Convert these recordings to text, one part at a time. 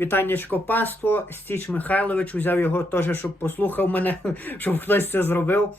Вітаннячко паство, Стіч Михайлович взяв його теж, щоб послухав мене, щоб хтось це зробив.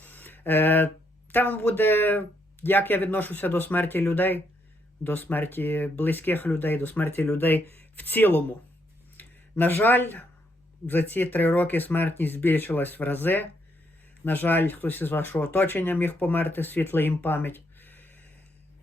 Е, тема буде, як я відношуся до смерті людей, до смерті близьких людей, до смерті людей в цілому. На жаль, за ці три роки смертність збільшилась в рази. На жаль, хтось із вашого оточення міг померти, світла їм пам'ять.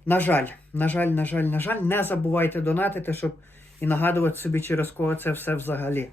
На жаль, на жаль, на жаль, на жаль, не забувайте донатити, щоб і нагадувати собі, через кого це все взагалі.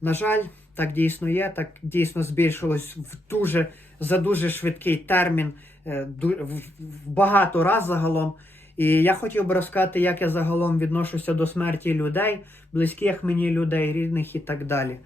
На жаль, так дійсно є, так дійсно збільшилось в дуже, за дуже швидкий термін, е, в, багато раз загалом. І я хотів би розказати, як я загалом відношуся до смерті людей, близьких мені людей, рідних і так далі.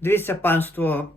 Дивіться, панство,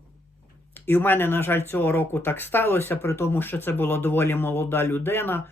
і в мене, на жаль, цього року так сталося, при тому, що це була доволі молода людина,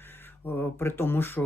при тому, що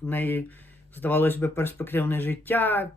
в неї, здавалось би, перспективне життя,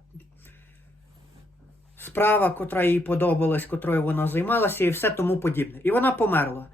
справа, котра їй подобалась, котрою вона займалася, і все тому подібне. І вона померла.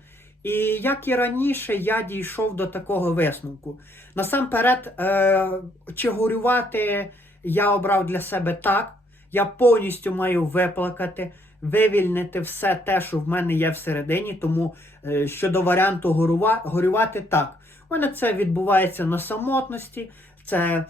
І як і раніше, я дійшов до такого висновку. Насамперед, е, чи горювати я обрав для себе так. Я повністю маю виплакати, вивільнити все те, що в мене є всередині. Тому е, щодо варіанту горюва, горювати так. У мене це відбувається на самотності, це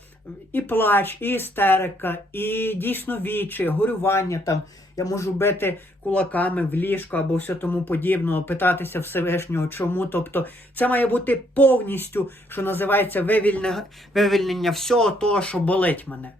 і плач, і істерика, і дійсно вічі, горювання там. Я можу бити кулаками в ліжко або все тому подібного, питатися Всевишнього, чому. Тобто це має бути повністю, що називається вивільнення, вивільнення всього того, що болить мене.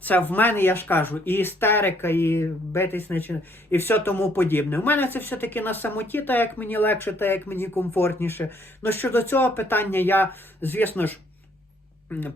Це в мене, я ж кажу, і істерика, і битись на чи- і все тому подібне. У мене це все-таки на самоті, так як мені легше, так як мені комфортніше. Ну щодо цього питання, я, звісно ж,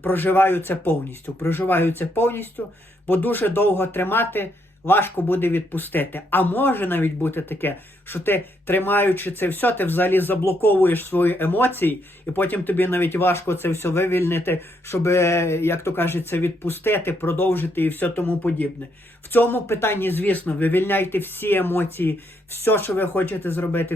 проживаю це повністю. Проживаю це повністю, бо дуже довго тримати важко буде відпустити. А може навіть бути таке, що ти, тримаючи це все, ти взагалі заблоковуєш свої емоції, і потім тобі навіть важко це все вивільнити, щоб, е, як то кажеться, відпустити, продовжити і все тому подібне. В цьому питанні, звісно, вивільняйте всі емоції, все, що ви хочете зробити,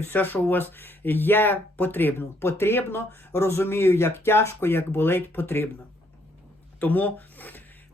все, що у вас є, потрібно. Потрібно, розумію, як тяжко, як болить, потрібно. Тому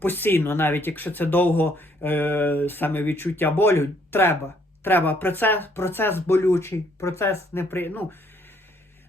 постійно, навіть якщо це довго е, саме відчуття болю, треба. Треба. Процес, процес болючий, процес непри... ну,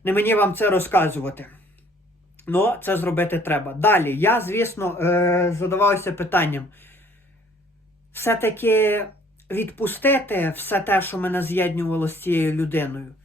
не мені вам це розказувати. Ну, це зробити треба. Далі, я, звісно, е, задавався питанням. Все-таки відпустити все те, що мене з'єднувало з цією людиною.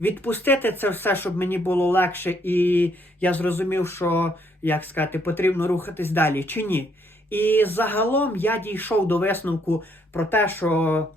Відпустити це все, щоб мені було легше, і я зрозумів, що, як сказати, потрібно рухатись далі чи ні. І загалом я дійшов до висновку про те, що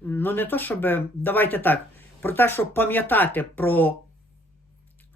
ну не то, щоб давайте так, про те, щоб пам'ятати про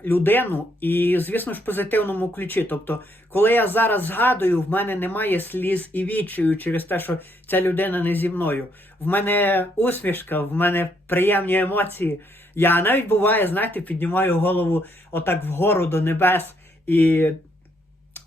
людину, і, звісно ж, в позитивному ключі. Тобто, коли я зараз згадую, в мене немає сліз і відчаю через те, що ця людина не зі мною. В мене усмішка, в мене приємні емоції. Я навіть буває, знаєте, піднімаю голову отак вгору до небес і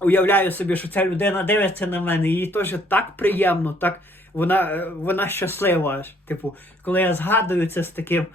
уявляю собі, що ця людина дивиться на мене, їй теж так приємно, так вона, е, вона щаслива. Типу, коли я згадую це з таким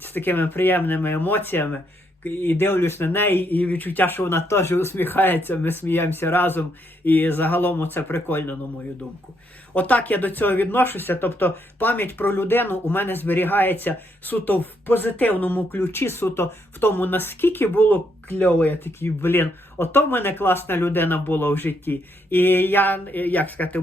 з такими приємними емоціями. І дивлюсь на неї, і відчуття, що вона теж усміхається, ми сміємося разом. І загалом це прикольно, на мою думку. Отак я до цього відношуся. Тобто пам'ять про людину у мене зберігається суто в позитивному ключі, суто в тому, наскільки було кльово, я такий, блін, ото в мене класна людина була в житті. І я, як сказати, у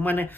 мене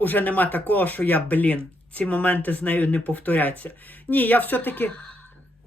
вже нема такого, що я, блін, ці моменти з нею не повторяться. Ні, я все-таки.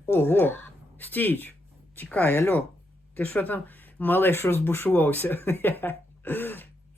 Ого, стіч. Чекай, алло. Ти що там, малиш, розбушувався?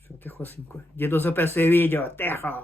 Що, тихосенько. Діду записує відео. Тихо.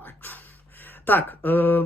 Так, е,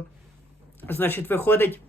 значить, виходить,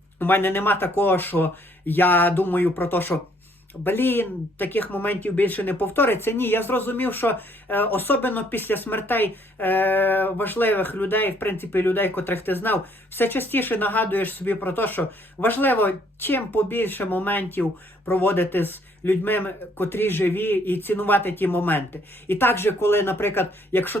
у мене нема такого, що я думаю про те, що. Блін, таких моментів більше не повториться. Ні, я зрозумів, що е, особливо після смертей е, важливих людей, в принципі, людей, котрих ти знав, все частіше нагадуєш собі про те, що важливо чим побільше моментів проводити з людьми, котрі живі, і цінувати ті моменти. І так же, коли, наприклад, якщо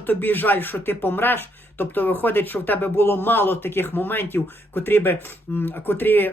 тобі жаль, що ти помреш, тобто виходить, що в тебе було мало таких моментів, котрі би котрі.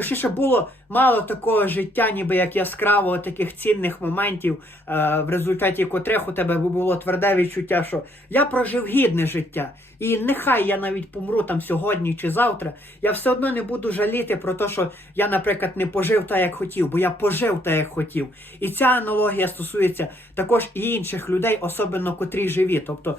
Точніше було мало такого життя, ніби як яскравого таких цінних моментів, е, в результаті котрих у тебе було тверде відчуття, що я прожив гідне життя. І нехай я навіть помру там сьогодні чи завтра, я все одно не буду жаліти про те, що я, наприклад, не пожив так, як хотів, бо я пожив так, як хотів. І ця аналогія стосується також і інших людей, особливо котрі живі. Тобто,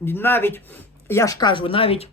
навіть я ж кажу, навіть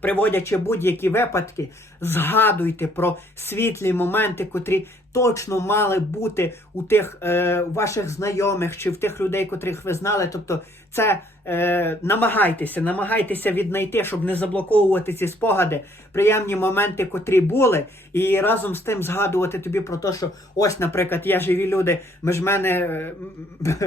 приводячи будь-які випадки, згадуйте про світлі моменти, котрі точно мали бути у тих е, ваших знайомих чи в тих людей, котрих ви знали. Тобто, це е, намагайтеся, намагайтеся віднайти, щоб не заблоковувати ці спогади, приємні моменти, котрі були, і разом з тим згадувати тобі про те, що ось, наприклад, є живі люди, між мене, е,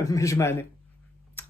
між мене.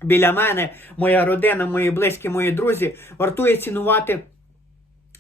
Біля мене, моя родина, мої близькі, мої друзі, вартує цінувати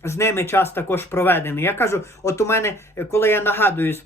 з ними час також проведений. Я кажу, от у мене, е, коли я нагадуюсь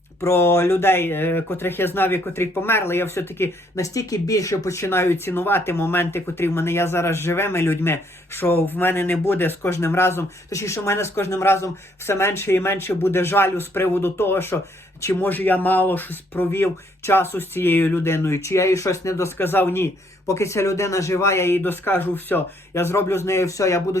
про людей, е, котрих я знав і котрі померли, я все-таки настільки більше починаю цінувати моменти, котрі в мене я зараз живими людьми, що в мене не буде з кожним разом, точніше, в мене з кожним разом все менше і менше буде жалю з приводу того, що чи може я мало щось провів часу з цією людиною, чи я їй щось не досказав, ні. Поки ця людина жива, я їй доскажу все. Я зроблю з нею все. Я буду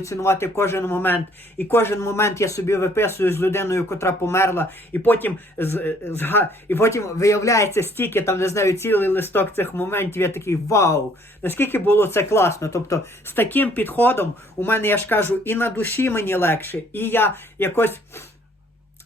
цінувати кожен момент. І кожен момент я собі виписую з людиною, котра померла. І потім з, зга... і потім виявляється стільки, там не знаю, цілий листок цих моментів. Я такий вау! Наскільки було це класно. Тобто, з таким підходом у мене я ж кажу, і на душі мені легше, і я якось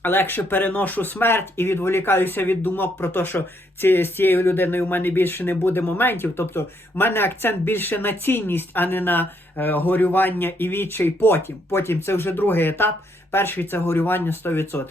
легше переношу смерть і відволікаюся від думок про те, що ці, з цією людиною в мене більше не буде моментів. Тобто, в мене акцент більше на цінність, а не на е, горювання і відчай потім. Потім це вже другий етап. Перший це горювання 100%.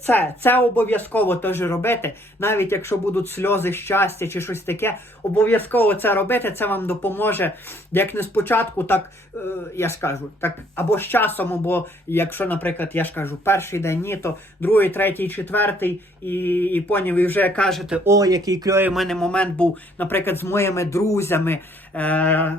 Це, це обов'язково теж робити, навіть якщо будуть сльози щастя чи щось таке, обов'язково це робити. Це вам допоможе. Як не спочатку, так е, я скажу, так або з часом, або якщо, наприклад, я ж кажу, перший день ні, то другий, третій, четвертий, і, і поняв, і вже кажете, о, який кльовий в мене момент був, наприклад, з моїми друзями. Е,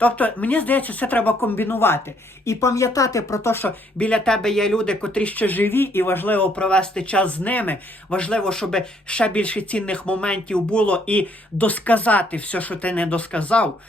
Тобто, мені здається, це треба комбінувати і пам'ятати про те, що біля тебе є люди, котрі ще живі, і важливо провести час з ними. Важливо, щоб ще більше цінних моментів було і досказати все, що ти не досказав.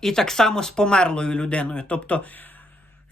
І так само з померлою людиною. Тобто,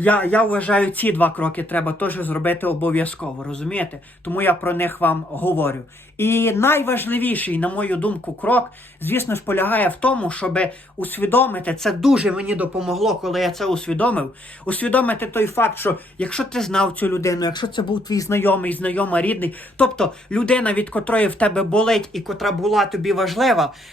я, я вважаю, ці два кроки треба теж зробити обов'язково, розумієте? Тому я про них вам говорю. І найважливіший, на мою думку, крок, звісно ж, полягає в тому, щоб усвідомити, це дуже мені допомогло, коли я це усвідомив. Усвідомити той факт, що якщо ти знав цю людину, якщо це був твій знайомий, знайома, рідний, тобто людина, від котрої в тебе болить і котра була тобі важлива,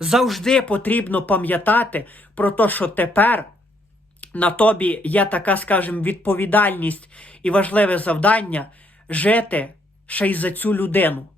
завжди потрібно пам'ятати про те, що тепер на тобі є така, скажімо, відповідальність і важливе завдання жити ще й за цю людину.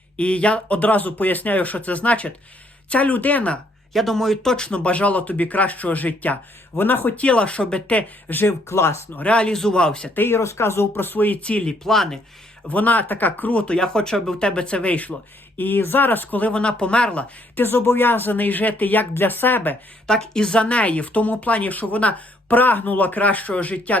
І я одразу поясняю, що це значить. Ця людина, я думаю, точно бажала тобі кращого життя. Вона хотіла, щоб ти жив класно, реалізувався. Ти їй розказував про свої цілі, плани. Вона така круто, я хочу, аби в тебе це вийшло. І зараз, коли вона померла, ти зобов'язаний жити як для себе, так і за неї, в тому плані, що вона прагнула кращого життя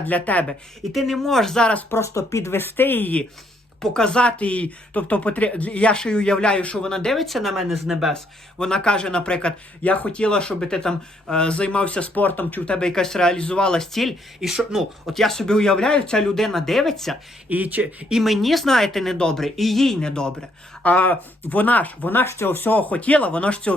для тебе. І ти не можеш зараз просто підвести її. Показати їй, тобто потріб... я ще й уявляю, що вона дивиться на мене з небес. Вона каже, наприклад, я хотіла, щоб ти там е, займався спортом, чи в тебе якась реалізувалась ціль. І що, ну, от я собі уявляю, ця людина дивиться, і і мені знаєте недобре, і їй недобре. А вона ж вона ж цього всього хотіла, вона ж цього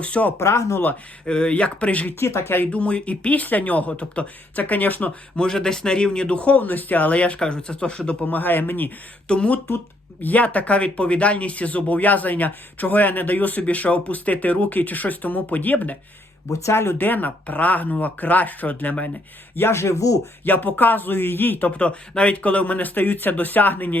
всього прагнула, е, як при житті, так я і думаю, і після нього. Тобто, це, звісно, може десь на рівні духовності, але я ж кажу, це те, що допомагає мені. Тому тут. Є така відповідальність і зобов'язання, чого я не даю собі ще опустити руки чи щось тому подібне. Бо ця людина прагнула кращого для мене. Я живу, я показую їй. Тобто, навіть коли в мене стаються досягнення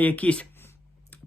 якісь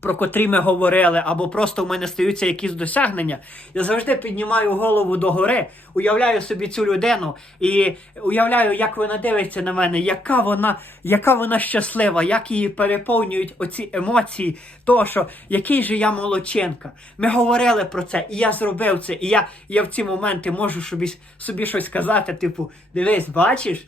про котрі ми говорили, або просто в мене стаються якісь досягнення, я завжди піднімаю голову догори, уявляю собі цю людину і уявляю, як вона дивиться на мене, яка вона, яка вона щаслива, як її переповнюють оці емоції, того, що який же я молодчинка. Ми говорили про це, і я зробив це, і я, я в ці моменти можу собі, собі щось сказати, типу, дивись, бачиш,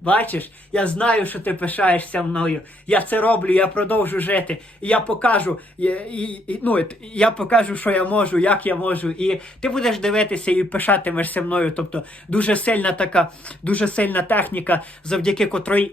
бачиш, я знаю, що ти пишаєшся мною. Я це роблю, я продовжу жити. І я покажу, і, і, ну, я покажу, що я можу, як я можу. І ти будеш дивитися і пишатимешся мною. Тобто дуже сильна така, дуже сильна техніка, завдяки котрій.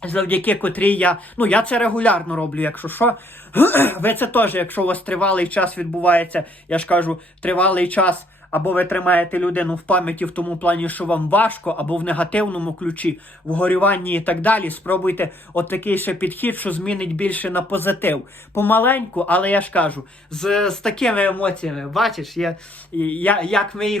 Завдяки котрій я, ну я це регулярно роблю, якщо що. Ви це теж, якщо у вас тривалий час відбувається, я ж кажу, тривалий час, або ви тримаєте людину в пам'яті в тому плані, що вам важко, або в негативному ключі, в горюванні і так далі. Спробуйте от такий ще підхід, що змінить більше на позитив. Помаленьку, але я ж кажу, з, з такими емоціями, бачиш, я, я, як ми її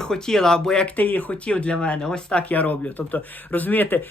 хотіли, або як ти її хотів для мене, ось так я роблю. Тобто, розумієте,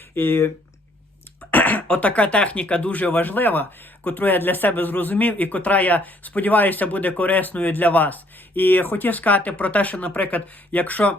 отака техніка дуже важлива, котру я для себе зрозумів, і котра, я сподіваюся, буде корисною для вас. І хотів сказати про те, що, наприклад, якщо.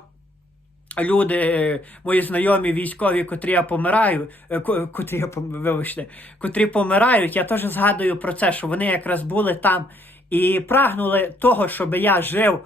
Люди, е, мої знайомі військові, котрі я помираю, е, котрі я вибачте, котрі помирають, я теж згадую про це, що вони якраз були там і прагнули того, щоб я жив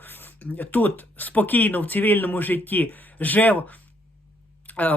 тут спокійно в цивільному житті, жив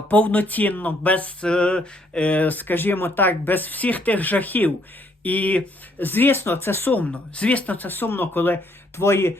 повноцінно, без, е, е, скажімо так, без всіх тих жахів. І звісно, це сумно. Звісно, це сумно, коли твої,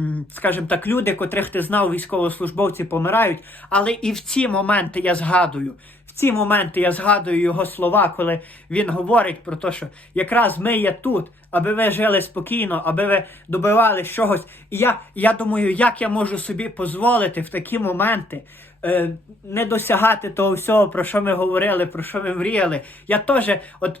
скажімо так, люди, котрих ти знав, військовослужбовці помирають. Але і в ці моменти я згадую. В ці моменти я згадую його слова, коли він говорить про те, що якраз ми є тут, аби ви жили спокійно, аби ви добивали чогось. І я, я думаю, як я можу собі дозволити в такі моменти е, не досягати того всього, про що ми говорили, про що ми мріяли. Я теж, от.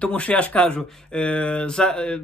Тому що я ж кажу, е, за, е,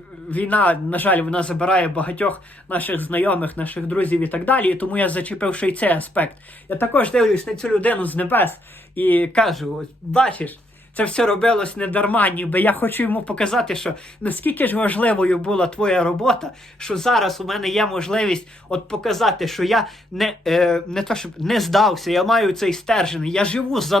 війна, на жаль, вона забирає багатьох наших знайомих, наших друзів і так далі. І тому я зачепив ще й цей аспект. Я також дивлюсь на цю людину з небес і кажу: ось, бачиш, це все робилось не дарма, ніби я хочу йому показати, що наскільки ж важливою була твоя робота, що зараз у мене є можливість от показати, що я не, е, не то, щоб не здався, я маю цей стержень, я живу за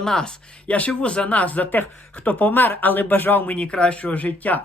нас, я живу за нас, за тих, хто помер, але бажав мені кращого життя.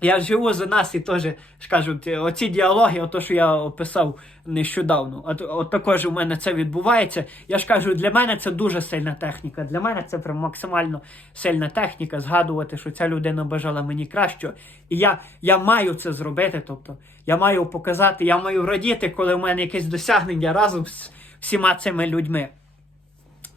Я живу за нас і теж кажуть, оці діалоги, ото що я описав нещодавно. От, от також у мене це відбувається. Я ж кажу, для мене це дуже сильна техніка. Для мене це прям максимально сильна техніка. Згадувати, що ця людина бажала мені кращого. І я, я маю це зробити. Тобто я маю показати, я маю радіти, коли в мене якесь досягнення разом з всіма цими людьми.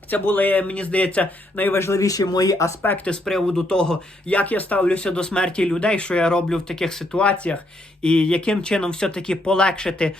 Це були, мені здається, найважливіші мої аспекти з приводу того, як я ставлюся до смерті людей, що я роблю в таких ситуаціях, і яким чином все-таки полегшити,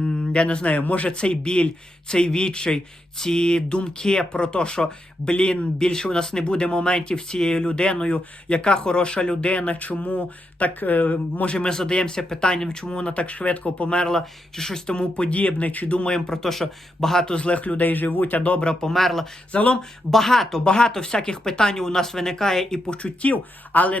я не знаю, може цей біль, цей відчай, ці думки про те, що блін, більше у нас не буде моментів цією людиною, яка хороша людина, чому так, е, може, ми задаємося питанням, чому вона так швидко померла, чи щось тому подібне, чи думаємо про те, що багато злих людей живуть, а добра померла. Загалом багато, багато всяких питань у нас виникає і почуттів, але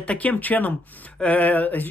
таким чином, е,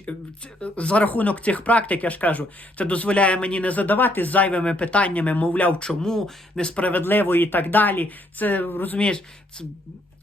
за рахунок цих практик, я ж кажу, це дозволяє мені не задавати зайвими питаннями, мовляв, чому, несправедливо і так далі. Це розумієш, це.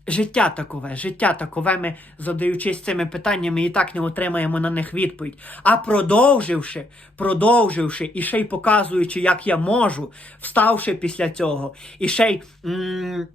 Життя такове, життя такове, ми задаючись цими питаннями, і так не отримаємо на них відповідь. А продовживши, продовживши і ще й показуючи, як я можу, вставши після цього, і ще й. М-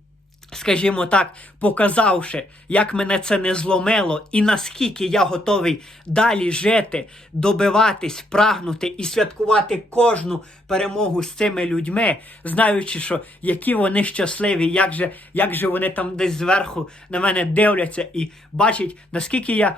Скажімо так, показавши, як мене це не зломило, і наскільки я готовий далі жити, добиватись, прагнути і святкувати кожну перемогу з цими людьми, знаючи, що які вони щасливі, як же, як же вони там десь зверху на мене дивляться і бачать, наскільки я.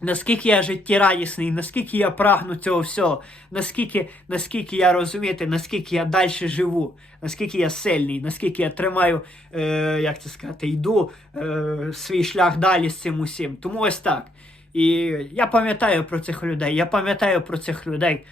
Наскільки я життєрадісний, наскільки я прагну цього всього, наскільки, наскільки я розумієте, наскільки я далі живу, наскільки я сильний, наскільки я тримаю, е, як це сказати, йду е, свій шлях далі з цим усім. Тому ось так. І я пам'ятаю про цих людей, я пам'ятаю про цих людей.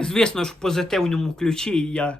Звісно ж, в позитивному ключі. Я,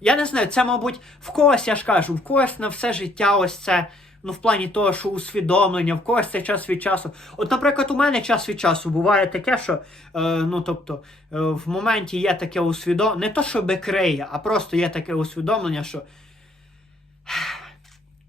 я не знаю, це, мабуть, в когось, я ж кажу, в когось на все життя ось це Ну, в плані того, що усвідомлення, в когось це час від часу. От, наприклад, у мене час від часу буває таке, що е, ну, тобто, е, в моменті є таке усвідомлення, не то, що бекреє, а просто є таке усвідомлення, що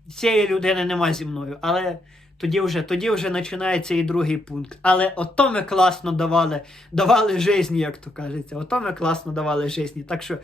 цієї людини нема зі мною. Але тоді вже, тоді вже починається і другий пункт. Але ото ми класно давали, давали житті, як то кажеться. Ото ми класно давали житті. Так що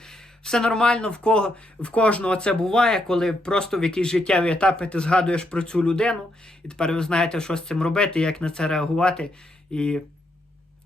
все нормально, в кого в кожного це буває, коли просто в якісь життєві етапи ти згадуєш про цю людину, і тепер ви знаєте, що з цим робити, як на це реагувати. І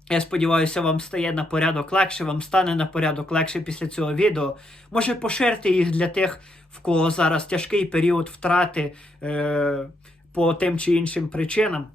я сподіваюся, вам стає на порядок легше, вам стане на порядок легше після цього відео. Може поширте їх для тих, в кого зараз тяжкий період втрати е, по тим чи іншим причинам.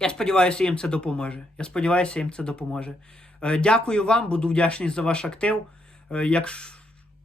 Я сподіваюся, їм це допоможе. Я сподіваюся, їм це допоможе. Е, дякую вам, буду вдячний за ваш актив. Е, якщо...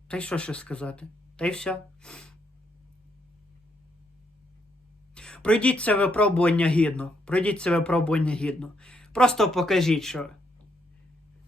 Та й що ще сказати? Та й все. Пройдіть це випробування гідно. Пройдіть це випробування гідно. Просто покажіть, що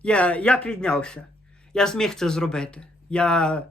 я, я піднявся. Я зміг це зробити. Я,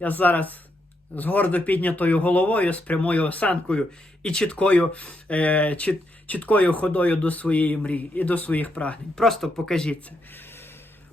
я зараз з гордо піднятою головою, з прямою осанкою і чіткою, е, чіт, чіткою ходою до своєї мрії і до своїх прагнень. Просто покажіть це.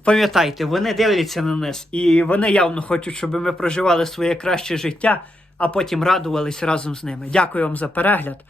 Пам'ятайте, вони дивляться на нас, і вони явно хочуть, щоб ми проживали своє краще життя, а потім радувались разом з ними. Дякую вам за перегляд.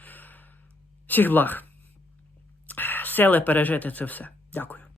Всіх благ. Сили пережити це все. Дякую.